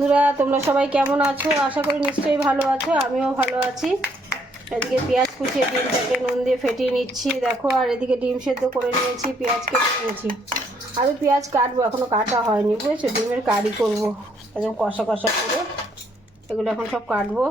বন্ধুরা, তোমরা সবাই কেমন আছো? আশা করি নিশ্চয়ই ভালো আছো, আমিও ভালো আছি। এদিকে পেঁয়াজ কুচিয়ে ডিমটাকে নুন দিয়ে ফেটিয়ে নিচ্ছি। দেখো, আর এদিকে ডিম সেদ্ধ করে নিয়েছি, পেঁয়াজ কেটে নিয়েছি। আমি পেঁয়াজ কাটবো এখনও কাটা হয়নি, বুঝেছ? ডিমের কারি করব, একদম কষা কষা করে। এগুলো এখন সব কাটবো।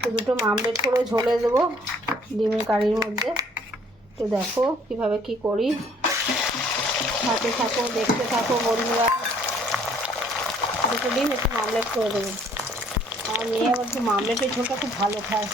তো দুটো মামলেট করে ঝোলে দেবো ডিমের কারির মধ্যে। তো দেখো কীভাবে কি করি। হাতে থাকো, দেখতে থাকো বন্ধুরা। একটু মামলেট করে দেবো। আমার মেয়ে আবার একটু মামলেটের ঝোলটা খুব ভালো খায়।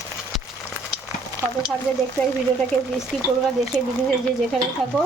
কবে থাকবে দেখতে হবে ভিডিওটাকে স্কিপ করবে না দেশে বিদেশে যে যেখানে থাকো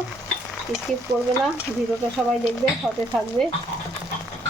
স্কিপ করবে না। ভিডিওটা সবাই দেখবে, সাথে থাকবে।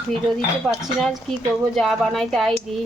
ভিডিও দিতে পারছি না কী করব, যা বানাই তাই দিই।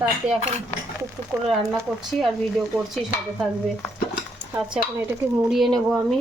তাতে এখন টুকটুক করে রান্না করছি আর ভিডিও করছি, সাথে থাকবে। আচ্ছা এখন এটাকে মুড়িয়ে নেব আমি।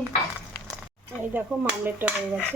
এই দেখো, মামলেটটা হয়ে গেছে।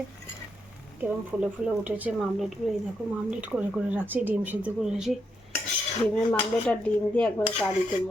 কেরম ফুলে ফুলে উঠেছে মামলেটগুলো এই দেখো, মামলেট করে করে রাখছি, ডিম সিদ্ধ করে রাখছি। ডিমের মামলেট আর ডিম দিয়ে একবারে কারি করব।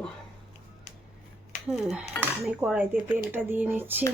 হ্যাঁ আমি কড়াইতে তেলটা দিয়ে নিচ্ছি।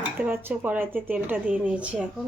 দেখতে পাচ্ছ, কড়াইতে তেলটা দিয়ে নিয়েছি এখন।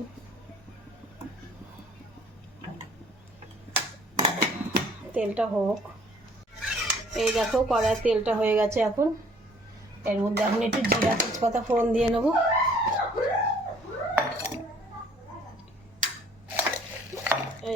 তেলটা হোক। এই দেখো কড়াই তেলটা হয়ে গেছে এখন। এর মধ্যে এখন একটু জিরা তেজপাতা ফোড়ন দিয়ে নেব।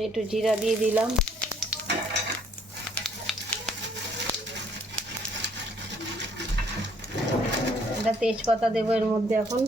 একটু জিরা দিয়ে দিলাম। এটা তেজপাতা দেবো এর মধ্যে এখন।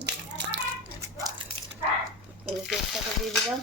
তেজপাতা দিয়ে দিলাম।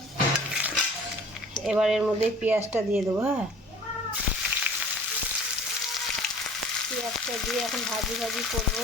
এবার এর মধ্যে পেঁয়াজটা দিয়ে দেবো হ্যাঁ? পেঁয়াজটা দিয়ে এখন ভাজি ভাজি করব।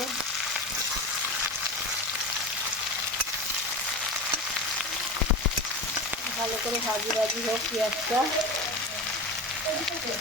ভালো করে ভাজি ভাজি হোক পেঁয়াজটা।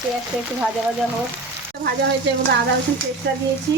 পেঁয়াজটা একটু ভাজা ভাজা হোক। ভাজা হয়েছে, এগুলো আদা, রসুন পেস্টটা দিয়েছি।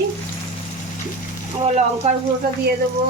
আবার লঙ্কার গুঁড়োটা দিয়ে দেবো।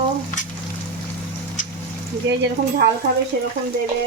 যে যেরকম ঝাল খাবে সেরকম দেবে।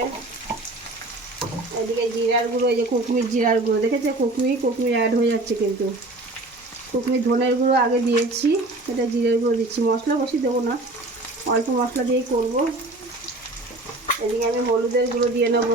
এদিকে জিরার গুঁড়ো, এই যে কুকমির জিরার গুঁড়ো। দেখেছে? কুকমি কুকমি অ্যাড হয়ে যাচ্ছে কিন্তু। কুকমির ধনের গুঁড়ো আগে দিয়েছি। এটা জিরের গুঁড়ো দিচ্ছি। মশলা বসি দেবো না। অল্প মশলা দিয়েই করব। এদিকে আমি হলুদের গুঁড়ো দিয়ে নেব।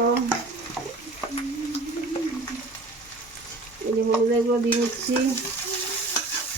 এই যে হলুদের গুঁড়ো দিয়ে নিচ্ছি।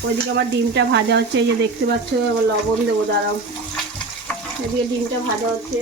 ওইদিকে আমার ডিমটা ভাজা হচ্ছে, এই যে দেখতে পাচ্ছ লবণ দেবো, দাঁড়াও। এদিকে ডিমটা ভাজা হচ্ছে।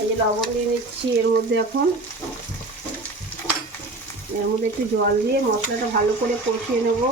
এই যে লবণ দিয়ে নিচ্ছি, এর মধ্যে এখন এর মধ্যে একটু জল দিয়ে মশলাটা ভালো করে কষিয়ে নেব।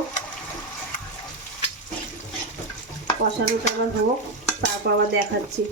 কষানোটা আবার হোক, তারপর আবার দেখাচ্ছি।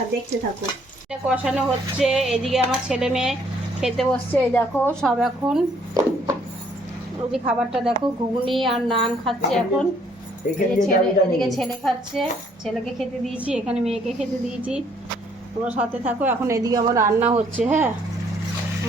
আর দেখতে থাকো এটা কষানো হচ্ছে এদিকে আমার ছেলে মেয়ে খেতে বসছে এই দেখো সব এখন। ওই খাবারটা দেখো ঘুগনি আর নান খাচ্ছে এখন। ছেলে এদিকে ছেলে খাচ্ছে ছেলেকে খেতে দিয়েছি এখানে মেয়েকে খেতে দিয়েছি। তোমরা সাথে থাকো এখন এদিকে আমার রান্না হচ্ছে হ্যাঁ।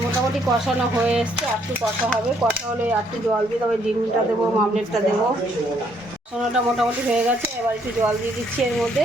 মোটামুটি কষানো হয়ে এসছে একটু কষা হবে? কষা হলে একটু জল দিয়ে তবে ডিমটা দেবো মামলেটটা দেবো। কষানোটা মোটামুটি হয়ে গেছে এবার একটু জল দিয়ে দিচ্ছি এর মধ্যে।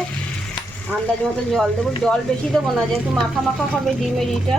আন্দাজ মতো জল দেবো। জল বেশি দেবো না, যেহেতু মাখা মাখা হবে ডিমের ইটা।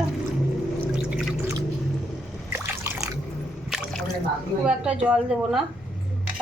খুব একটা জল দেবো না।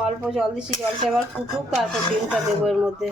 অল্প জল দিচ্ছি, জলটা এবার ফুটুক, তারপর ডিমটা দেবো এর মধ্যে।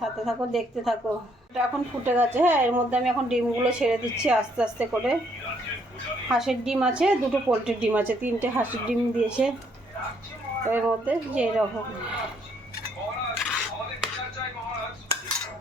সাথে থাকো, দেখতে থাকো। এটা এখন ফুটে গেছে হ্যাঁ এর মধ্যে আমি এখন ডিমগুলো ছেড়ে দিচ্ছি আস্তে আস্তে করে। হাঁসের ডিম আছে, দুটো পোলট্রির ডিম আছে, তিনটে হাঁসের ডিম দিয়েছে। এর মধ্যে যে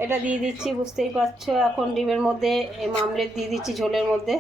এটা দিয়ে দিচ্ছি, বুঝতেই পারছ? এখন ডিমের মধ্যে, এই মামলেট দিয়ে দিচ্ছি ঝোলের মধ্যে।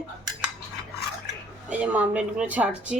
এই যে মামলেটগুলো ছাড়ছি।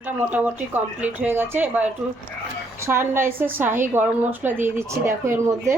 এটা মোটামুটি কমপ্লিট হয়ে গেছে। এবার একটু সানরাইসের শাহি গরম মশলা দিয়ে দিচ্ছি, দেখো এর মধ্যে।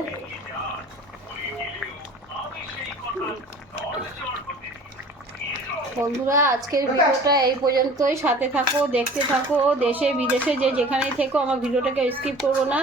বন্ধুরা, আজকের ভিডিওটা এই পর্যন্তই। সাথে থাকো, দেখতে থাকো, দেশে, বিদেশে, যে যেখানেই থেকো, আমার ভিডিওটাকে স্কিপ করব না।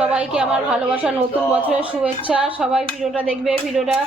সবাইকে আমার ভালোবাসা, নতুন বছরের শুভেচ্ছা। সবাই ভিডিওটা দেখবে, ভিডিওটা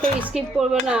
কেউ স্কিপ করবে না।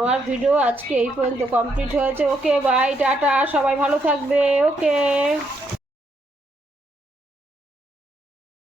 আমার ভিডিও আজকে এই পর্যন্ত কমপ্লিট হয়েছে। Okay bye tata. সবাই ভালো থাকবে। ওকে।